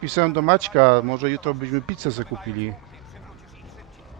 Pisałem do Maćka, może jutro byśmy pizzę sobie kupili.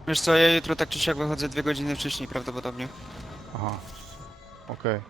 Wiesz co, ja jutro tak czy siak wychodzę dwie godziny wcześniej prawdopodobnie. Aha, okej.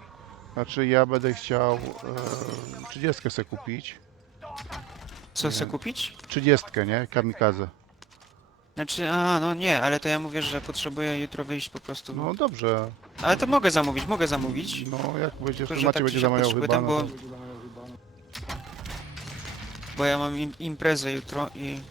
Znaczy ja będę chciał e, 30 sobie kupić. Co chcę kupić? 30, nie? Kamikaze. Znaczy, a no nie, ale to ja mówię, że potrzebuję jutro wyjść po prostu. No dobrze. Ale to mogę zamówić, mogę zamówić. No jak będzie, Tylko, to że Macie tak będzie się zamawiał chyba. potrzebuję, No, bo- to... Bo ja mam im imprezę jutro i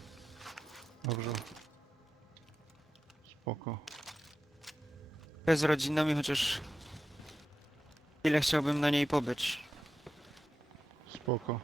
Dobrze. Spoko. z rodzinami, chociaż ile chciałbym na niej pobyć. Spoko.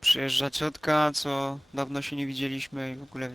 Przyjeżdża ciotka, co dawno się nie widzieliśmy i w ogóle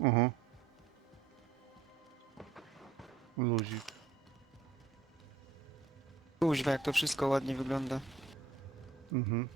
Mhm. Luzik. Kuźwa, jak to wszystko ładnie wygląda. Mhm.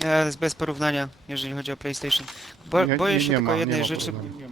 Ja jest bez porównania, jeżeli chodzi o PlayStation. Bo, Nie- boję nie- się nie tylko ma- nie jednej ma rzeczy. porównania.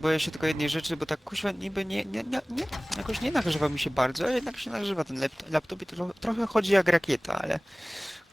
Boję się tylko jednej rzeczy, bo tak kuźwa niby nie, nie, nie, nie jakoś nie nagrzewa mi się bardzo, ale jednak się nagrzewa ten lap- laptop i tro, trochę chodzi jak rakieta, ale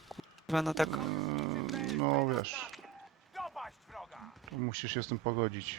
kuźwa no tak Eee, No wiesz. Musisz się z tym pogodzić.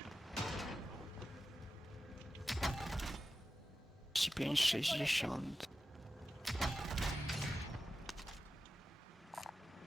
35, 60.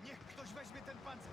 Niech ktoś weźmie ten pancerz.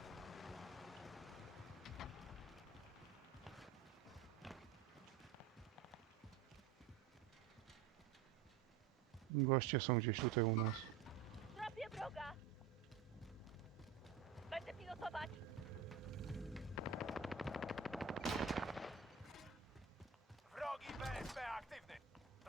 Goście są gdzieś tutaj u nas. Trafię wroga! Będę pilotować! Wrogi BSP aktywny.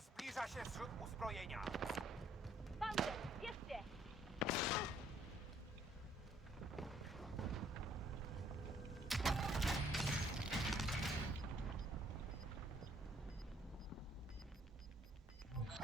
Zbliża się zrzut uzbrojenia. Panzer, bierzcie!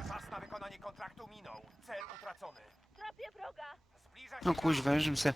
Czas na wykonanie kontraktu minął. Cel utracony. Trafię wroga! Zbliża się No kuźwa, żebym se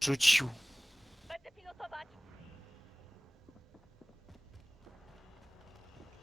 rzucił. Będę pilotować!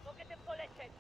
Mogę tym polecieć!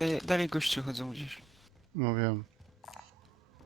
E, Dalej goście chodzą gdzieś. No wiem.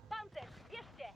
Panzer, bierzcie!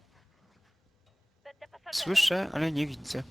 Będę pasażerem! Słyszę, ale nie widzę.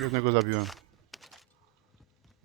Jednego zabiłem.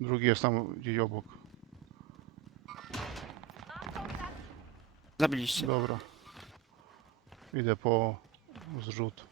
Drugi jest tam gdzieś obok. Mam kontakt! Zabiliście. Dobra. Idę po zrzut.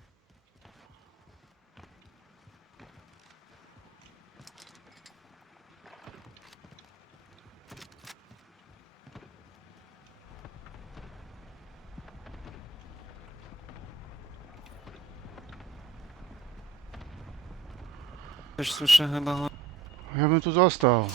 Coś słyszę chyba. Ja bym tu został.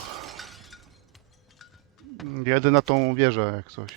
Jedę na tą wieżę jak coś.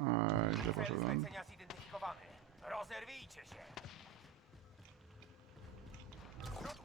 Ej, gdzie Cel poszedłem? zlecenia zidentyfikowany. Rozerwijcie się.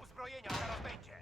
Uzbrojenia zaraz będzie.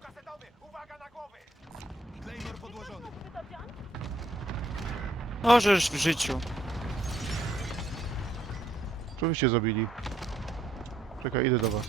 Kasetowy. Uwaga na głowy. Claymore podłożony. mógłby to wziąć? Możesz w życiu. Co byście zrobili? Czekaj, idę do was.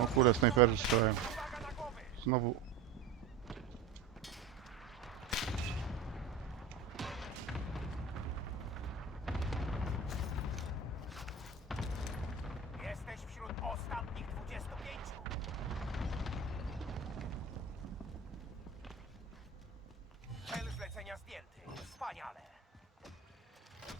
O kurde, snajperzy strzelają. Znowu.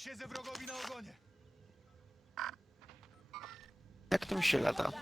Siedzę wrogowi na ogonie. Jak tym się lata?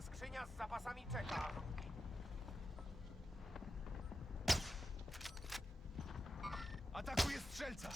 Skrzynia z zapasami czeka. Strzelca!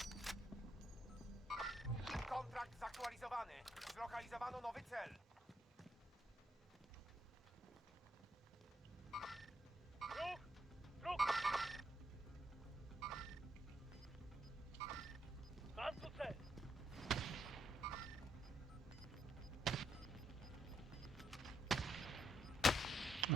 Kontrakt zaktualizowany. Zlokalizowano nowy cel. Ruch! Ruch! Mam tu cel!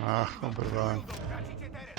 Ach, oberwałem. Tracicie teren.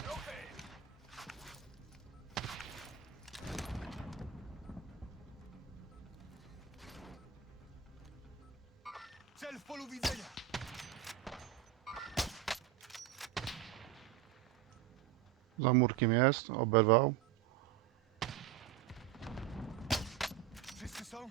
Za murkiem jest, oberwał.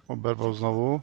Oberwał znowu.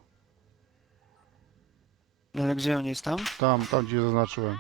Ale gdzie on jest tam? Tam, tam gdzie zaznaczyłem.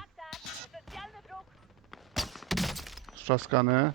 Strzaskany.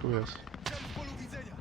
Tu jest. Cel w polu widzenia!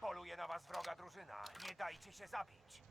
Poluje na was wroga drużyna. Nie dajcie się zabić.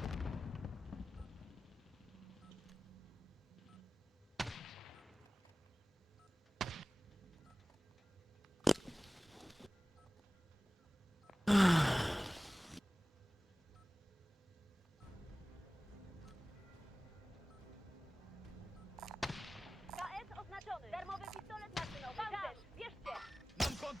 KS oznaczony! Darmowy pistolet maszynowy! Pancerz! Bierzcie! Mam kontakt!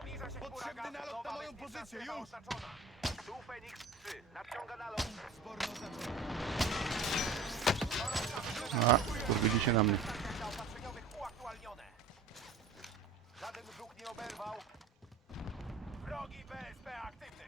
Zbliża się Potrzebny huragan. nalot Nowa na moją bezpieczna pozycję, strefa już! oznaczona. Tu Fenix 3. Nadciąga nalot. A, kurwili się na mnie. Standardy zaopatrzeniowych uaktualnione. Żaden wróg nie oberwał. Wrogi BSP aktywny.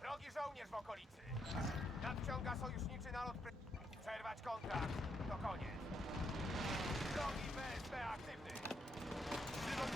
Wrogi żołnierz w okolicy. Nadciąga sojuszniczy nalot. Pre... Przerwać kontrakt. To koniec. Wrogi BSP aktywny.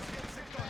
Zwiat sektora!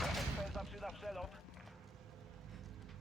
BSP zaczyna przelot.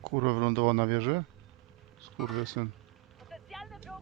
Kurwa wylądował na wieży. Skurwysyn. Potencjalny wróg!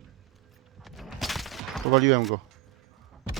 Powaliłem go.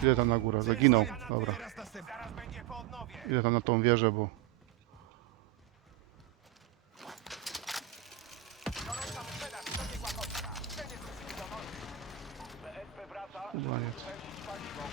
Ile tam na górę? Zaginął. Dobra. Teraz następny. Zaraz będzie po odnowie. Ile tam na tą wieżę, bo... Paliwo.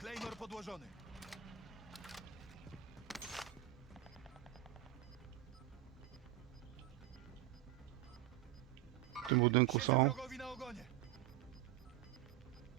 Claymore podłożony. W tym budynku są, wrogowi na ogonie.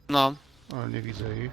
No. ale nie widzę ich.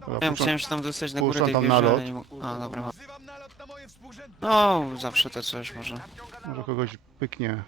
Dobra, Ja puszczam, się tam dostać na górę puszczam tej tam wieży, ale nie. A, dobra. Wzywam nalot na moje współrzędne. No, zawsze to coś może. Może kogoś pyknie.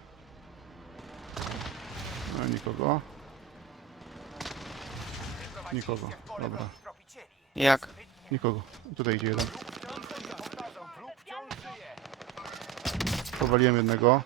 No nikogo. Nikogo. Dobra. Jak? Nikogo. Tutaj idzie jeden. Powaliłem jednego.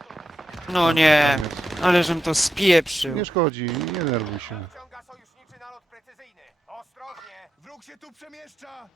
No nie, Koniec. ale żem to spieprzył. Nie szkodzi, nie nerwuj się. Nadciąga sojuszniczy nalot precyzyjny. Ostrożnie. Wróg się tu przemieszcza!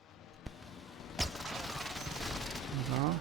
Dobra.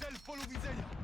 Cel w polu widzenia!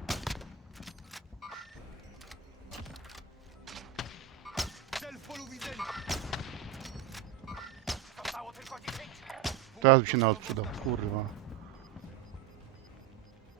Teraz by się na przydał. Kurwa.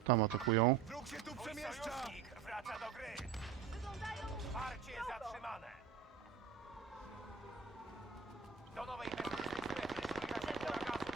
Tam atakują. Wróg się tu Mój przemieszcza! sojusznik wraca do gry. Wyglądają... Parcie zatrzymane. Do nowej bezpiecznej strefy. Zbliża się pora gazu.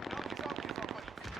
Wrogi żołnierz w okolicy.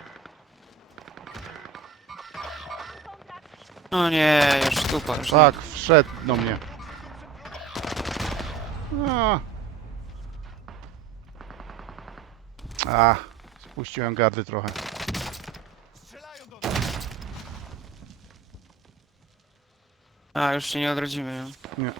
Kontrakt! No nie, już stupa. Już Tak, wszedł do mnie. A. A, spuściłem gardy trochę. A, już się nie odrodzimy. Nie.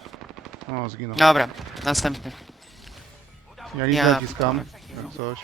O, zginął. Dobra, następny. Ja nic Ja naciskam. Jak coś.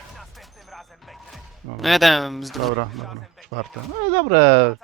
No Dobra, jeden z drugim. dobra, dobra. Czwarte. No dobre.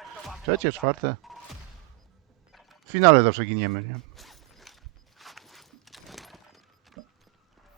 Trzecie, czwarte. W finale zawsze giniemy, nie?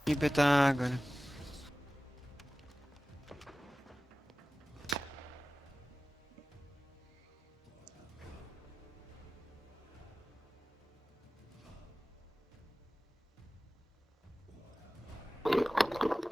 Niby tak, ale...